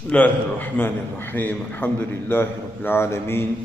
بسم الله الرحمن الرحيم. الحمد لله رب العالمين.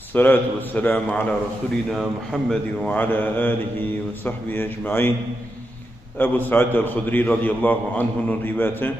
الصلاة والسلام على رسولنا محمد وعلى آله وصحبه أجمعين. أبو سعد الخدري رضي الله عنه رواته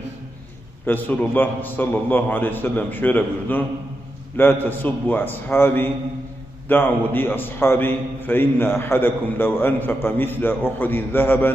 رسول الله صلى الله عليه وسلم شير buyurdu لا تسبوا أصحابي دعوا لي أصحابي فإن أحدكم لو أنفق مثل أحد ذهبا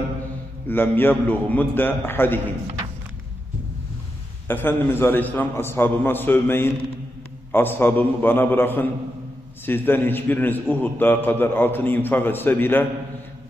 لم يبلغ مد أحدهم. Efendimiz Aleyhisselam ashabıma sövmeyin, ashabımı bana bırakın. Sizden hiçbiriniz Uhud dağı kadar altını infak etse bile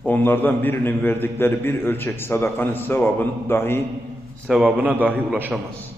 onlardan birinin verdikleri bir ölçek sadakanın sevabın dahi sevabına dahi ulaşamaz.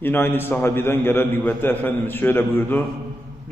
Yine aynı sahabiden gelen rivayette Efendimiz şöyle buyurdu.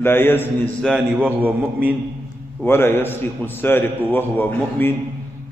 La yezni zani ve huve mu'min ve la yasriku sariku ve huve mu'min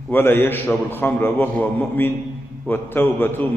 ve la yeşrabul hamra mu'min ve tevbetu.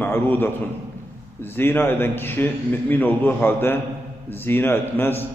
Zina eden kişi mümin olduğu halde zina etmez.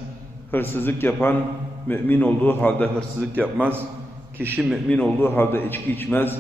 Hırsızlık yapan mümin olduğu halde hırsızlık yapmaz. Kişi mümin olduğu halde içki içmez.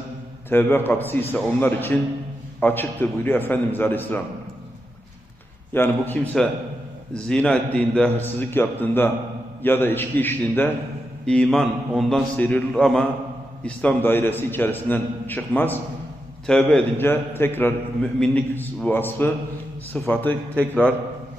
Tevbe kapısı ise onlar için açıktır buyuruyor Efendimiz Aleyhisselam. Yani bu kimse zina ettiğinde, hırsızlık yaptığında ya da içki içtiğinde iman ondan sıyrılır ama İslam dairesi içerisinden çıkmaz. Tevbe edince tekrar müminlik vasfı, sıfatı tekrar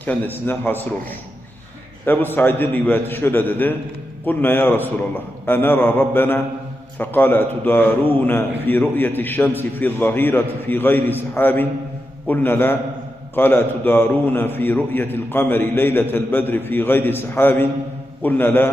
kendisine hasır olur. Ebu Said'in rivayeti şöyle dedi. قلنا يا رسول الله أنرى ربنا فقال أتدارون في رؤية الشمس في الظهيرة في غير سحاب قلنا لا قال أتدارون في رؤية القمر ليلة البدر في غير سحاب قلنا لا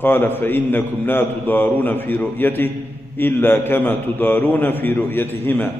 قال فإنكم لا تدارون في رؤيته İlla kema tudarune fi ru'yetihime.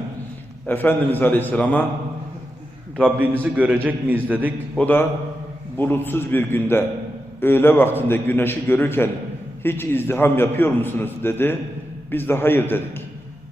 Efendimiz Aleyhisselam'a Rabbimizi görecek miyiz dedik. O da bulutsuz bir günde öğle vaktinde güneşi görürken hiç izdiham yapıyor musunuz dedi. Biz de hayır dedik.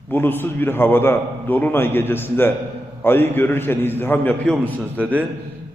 Bulutsuz bir havada dolunay gecesinde ayı görürken izdiham yapıyor musunuz dedi.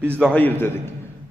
Biz de hayır dedik.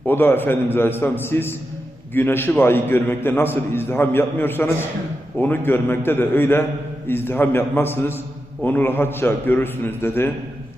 O da Efendimiz Aleyhisselam siz güneşi ayı görmekte nasıl izdiham yapmıyorsanız onu görmekte de öyle izdiham yapmazsınız. Onu rahatça görürsünüz dedi.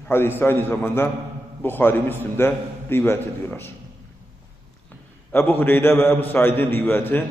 Hadis aynı zamanda Bukhari Müslim'de rivayet ediyorlar. Ebu Hureyre ve Ebu Said'in rivayeti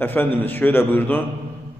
Efendimiz şöyle buyurdu.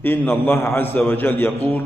İnna Allah azze ve cel yekul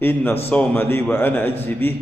İnne savme li ve ana eczi bih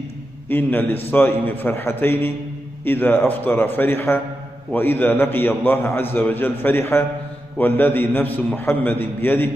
İnne lis-saimi ferhateyni İza aftara feriha ve iza laqiya Allah azze ve cel feriha وَالَّذ۪ي نَفْسُ مُحَمَّدٍ بِيَدِهِ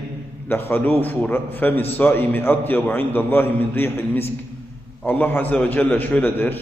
لَخَلُوفُ فَمِ الصَّائِمِ أَطْيَبُ عِنْدَ اللّٰهِ مِنْ رِيحِ الْمِسْكِ Allah Azze ve Celle şöyle der.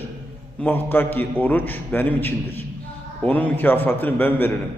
Muhakkak ki oruç benim içindir. Onun mükafatını ben veririm.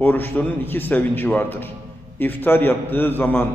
Oruçlunun iki sevinci vardır. İftar yaptığı zaman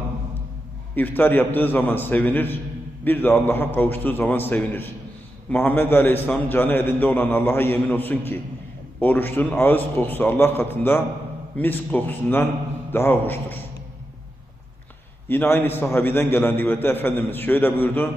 iftar yaptığı zaman sevinir, bir de Allah'a kavuştuğu zaman sevinir. Muhammed Aleyhisselam canı elinde olan Allah'a yemin olsun ki Oruçlunun ağız kokusu Allah katında mis kokusundan daha hoştur. Yine aynı sahabiden gelen rivayette Efendimiz şöyle buyurdu.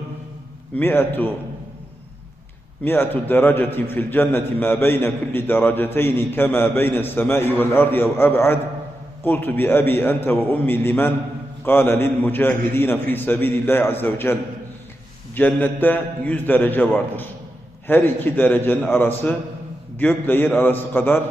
Mi'etu mi'etu derecetin fil cenneti ma beyne kulli dereceteyni kema beyne semai vel ardi ev eb'ad kultu bi abi ente ve ummi limen kâle lil mücahidine fi sebilillahi azze ve cel cennette yüz derece vardır. Her iki derecenin arası gökle yer arası kadar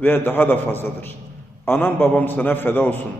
ve daha da fazladır. Anam babam sana feda olsun.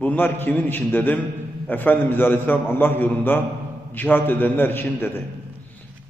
Bunlar kimin için dedim. Efendimiz Aleyhisselam Allah yolunda cihat edenler için dedi.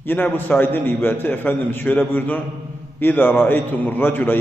Yine bu Said'in rivayeti Efendimiz şöyle buyurdu.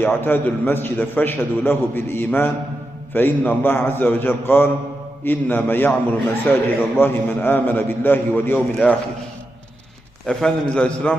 Ya'tadul mescide feşhedû lehu bil iman fe inna Allah azze ve cel kal inneme ya'muru mesacidallahi men amene billahi vel yevmil ahir. Efendimiz Aleyhisselam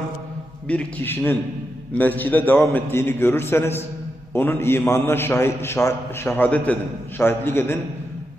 bir kişinin mescide devam ettiğini görürseniz onun imanına şahit, şah, şahadet edin, şahitlik edin.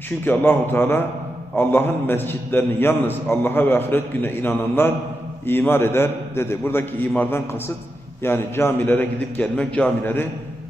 Çünkü Allahu Teala Allah'ın mescitlerini yalnız Allah'a ve ahiret güne inananlar imar eder dedi. Buradaki imardan kasıt yani camilere gidip gelmek, camileri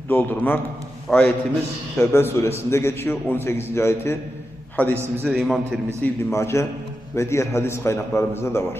doldurmak. Ayetimiz Tevbe suresinde geçiyor. 18. ayeti hadisimizde de İmam Tirmizi, İbn Mace ve diğer hadis kaynaklarımızda da var.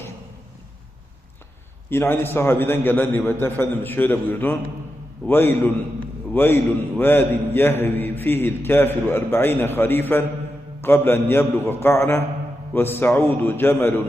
Yine aynı sahabeden gelen rivayette Efendimiz şöyle buyurdu. Veylun veylun vadin yehvi fihi'l kafiru 40 harifan qabla en yeblugha qa'na ve's-sa'udu cemelun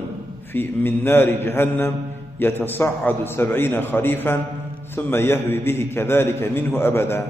fi min nari cehennem يتصعد سبعين خريفا ثُمَّ يَهْوِ بِهِ كَذَٰلِكَ مِنْهُ أَبَدًا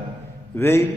Veil,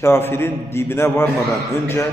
kafirin dibine varmadan önce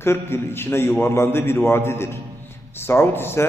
40 yıl içine yuvarlandığı bir vadidir. Saud ise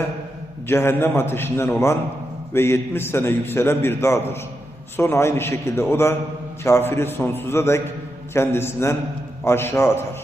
cehennem ateşinden olan ve 70 sene yükselen bir dağdır. Sonra aynı şekilde o da kafiri sonsuza dek kendisinden aşağı atar.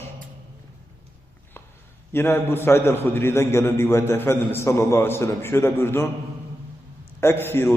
Yine bu Said el-Hudri'den gelen rivayette Efendimiz sallallahu aleyhi ve sellem şöyle buyurdu.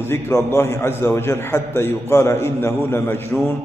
Zikrallahi azze ve cel hatta yuqala innehu le mecnun.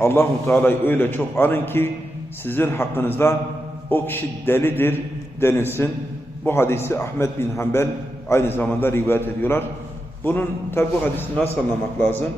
Allahu Teala'yı öyle çok anın ki sizin hakkınızda o kişi delidir denilsin. Bu hadisi Ahmet bin Hanbel aynı zamanda rivayet ediyorlar. Bunun tabi bu hadisi nasıl anlamak lazım?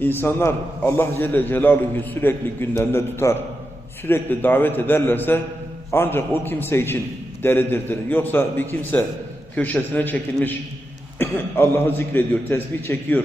İnsanlar Allah Celle Celaluhu'yu sürekli gündemde tutar, sürekli davet ederlerse ancak o kimse için delidirdir. Yoksa bir kimse köşesine çekilmiş Allah'ı zikrediyor, tesbih çekiyor.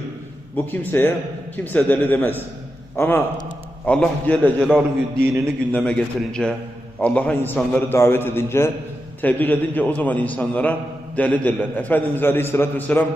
Bu kimseye kimse deli demez. Ama Allah Celle Celaluhu dinini gündeme getirince, Allah'a insanları davet edince, tebliğ edince o zaman insanlara delidirler. Efendimiz Aleyhisselatü Vesselam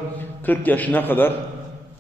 40 yaşına kadar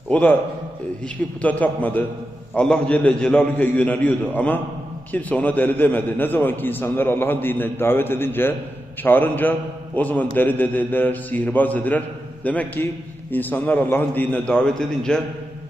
o da e, hiçbir puta tapmadı. Allah Celle Celaluhu'ya yöneliyordu ama kimse ona deli demedi. Ne zaman ki insanlar Allah'ın dinine davet edince, çağırınca o zaman deli dediler, sihirbaz dediler. Demek ki insanlar Allah'ın dinine davet edince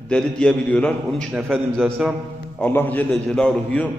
deli diyebiliyorlar. Onun için Efendimiz Aleyhisselam Allah Celle Celaluhu'yu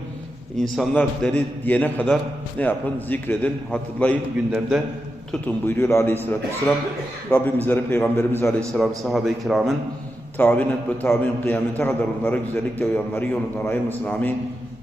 insanlar deli diyene kadar ne yapın? Zikredin, hatırlayın, gündemde tutun buyuruyor Aleyhisselatü Vesselam. Rabbimizlere Peygamberimiz Aleyhisselam sahabe-i kiramın tabi'in et ve tabi'in kıyamete kadar onlara güzellikle uyanları yolundan ayırmasın. Amin.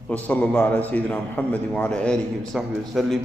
Ve sallallahu ala seyyidina Muhammedin ve ala alihi ve sahbihi ve sellim.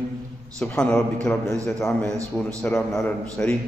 Subhane rabbike rabbil izzeti amma yasifun. Selamun alel murselin.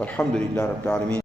Velhamdülillahi rabbil alemin.